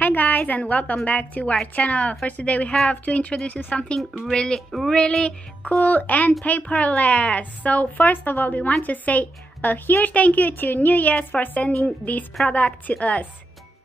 Hi guys and welcome back to our channel. First today we have to introduce you something really really cool and paperless. So first of all we want to say a huge thank you to NEWYES for sending this product to us.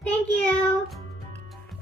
Thank you.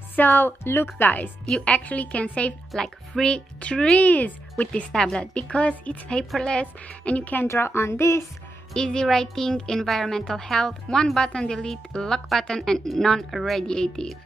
So look guys, you actually can save like free trees with this tablet because it's paperless and you can draw on this easy writing, environmental health, one button delete, lock button, and non-radiative.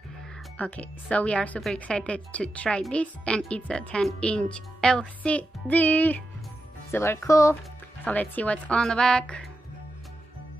Okay, so we are super excited to try this and it's a 10 inch LCD. Super cool. So let's see what's on the back.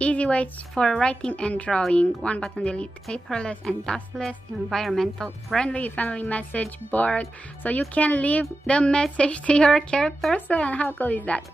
Easy ways for writing and drawing. One button delete, paperless and dustless, environmental friendly family message board. So you can leave the message to your care person. How cool is that?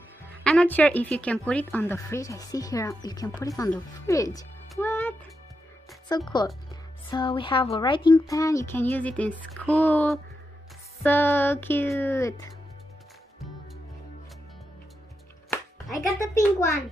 I'm not sure if you can put it on the fridge. I see here you can put it on the fridge. What? That's so cool. So we have a writing pen. You can use it in school. So cute. I got the pink one.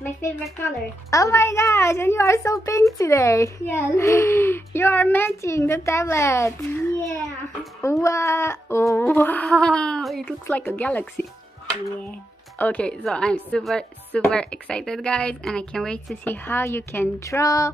My favorite color. Oh my gosh, and you are so pink today. Yeah. You are matching the tablet. yeah. Wow. Oh, wow. It looks like a galaxy. Yeah. Okay, so I'm super, super excited, guys, and I can't wait to see how you can draw.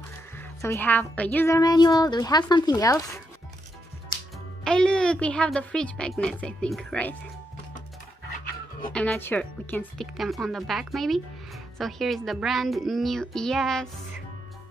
So we have a user manual. Do we have something else? Hey, look, we have the fridge magnets, I think, right? I'm not sure. We can stick them on the back, maybe. So here is the brand NEWYES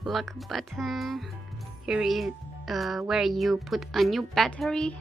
lock button. Here is uh, where you put a new battery.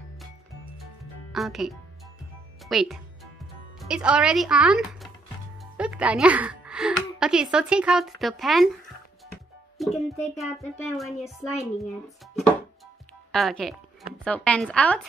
Okay, wait, it's already on? Look, Tanja. okay, so take out the pen. You can take out the pen when you're sliding it. Okay, so pen's out.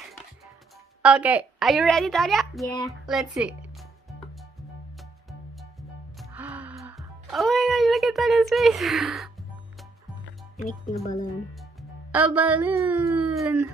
Okay, are you ready, Tanja? Yeah. Let's see. Oh my god, look at Tanja's face. Making a balloon. a balloon.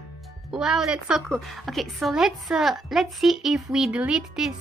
Wow, that's so cool. Okay, so let's uh, let's see if we delete this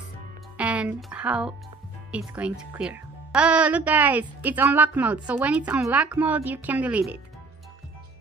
and how it's going to clear. Oh, look guys, it's on lock mode. So when it's on lock mode, you can delete it.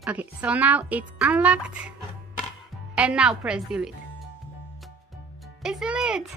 Okay, so now it's unlocked. And now press delete. It's delete.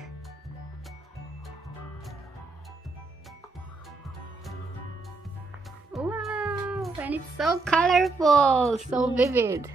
Wow, and it's so colorful, so Yeah. vivid.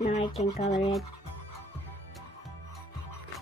Now I can color it.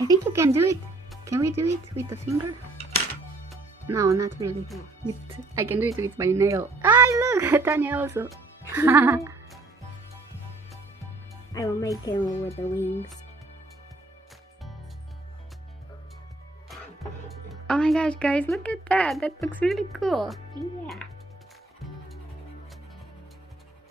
I think you can do it. Can we do it with the finger? No, not really. With, I can do it with my nail. Ah, look, Tanja also. I will make him with the wings. oh my gosh, guys, look at that. That looks really cool. Yeah.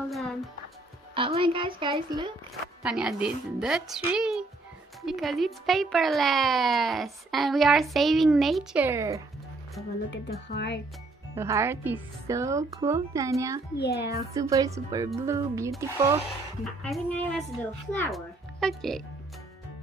Hold on. Oh my gosh, guys, look. Tanja, this is the tree because it's paperless and we are saving nature. Have a look at the heart. The heart is so cool, Tanja. Yeah. Super, super blue, beautiful. I think I do a flower. Okay.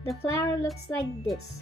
The flower looks like this.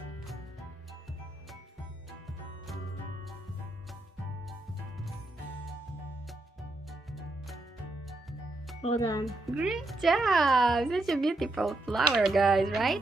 Hold on. Great job! Such a beautiful flower, guys, right?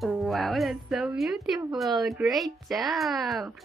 Wow, that's so beautiful. Great job.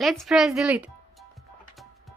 Let's press delete.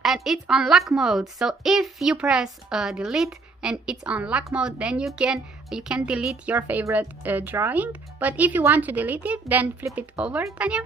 And it's on lock mode. So if you press uh, delete and it's on lock mode, then you can you can delete your favorite uh, drawing. But if you want to delete it, then flip it over, Tanja,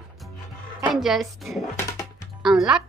and just unlock.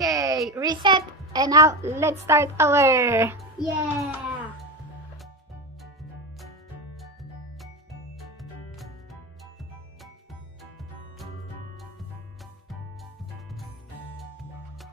Okay, reset. And now let's start over. Yeah.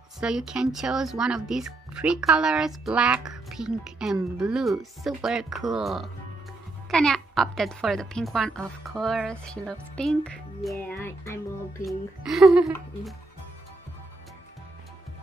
So you can choose one of these three colors, black, pink, and blue. Super cool. Tanja opted for the pink one, of course. She loves pink. Yeah, I, I'm all pink.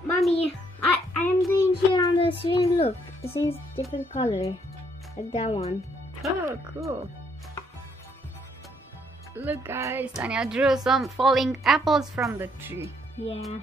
Mommy, I, I am doing here on the screen. Look, it says different color. Like that one. Oh, cool. Look guys, Tanja drew some falling apples from the tree. Yeah.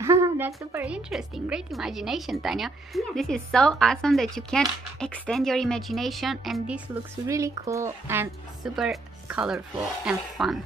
That's super interesting. Great imagination, Tanja. Yeah. This is so awesome that you can extend your imagination and this looks really cool and super colorful and fun.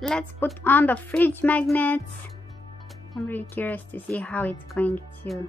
Let's put on the fridge magnets. I'm really curious to see how it's going to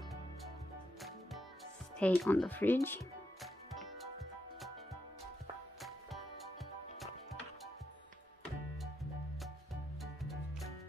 stay on the fridge.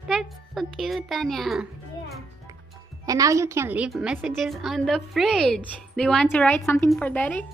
That's so cute, Tanja. Yeah. And now you can leave messages on the fridge. Do you want to write something for daddy?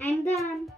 I'm done.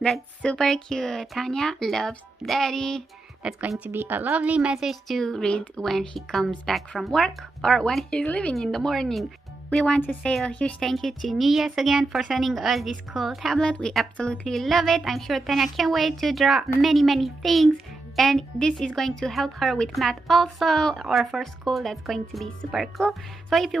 That's super cute. Tanja loves daddy. That's going to be a lovely message to read when he comes back from work or when he's leaving in the morning. We want to say a huge thank you to NEWYES again for sending us this cool tablet. We absolutely love it. I'm sure Tanja can't wait to draw many, many things. And this is going to help her with math also, or for school. That's going to be super cool. So if you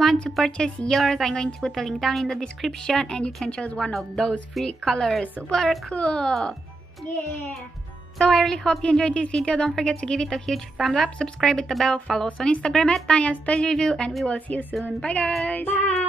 want to purchase yours, I'm going to put the link down in the description and you can choose one of those free colors. Super cool! Yeah. So I really hope you enjoyed this video. Don't forget to give it a huge thumbs up, subscribe with the bell, follow us on Instagram at Tanja's Toys Review, and we will see you soon. Bye guys! Bye.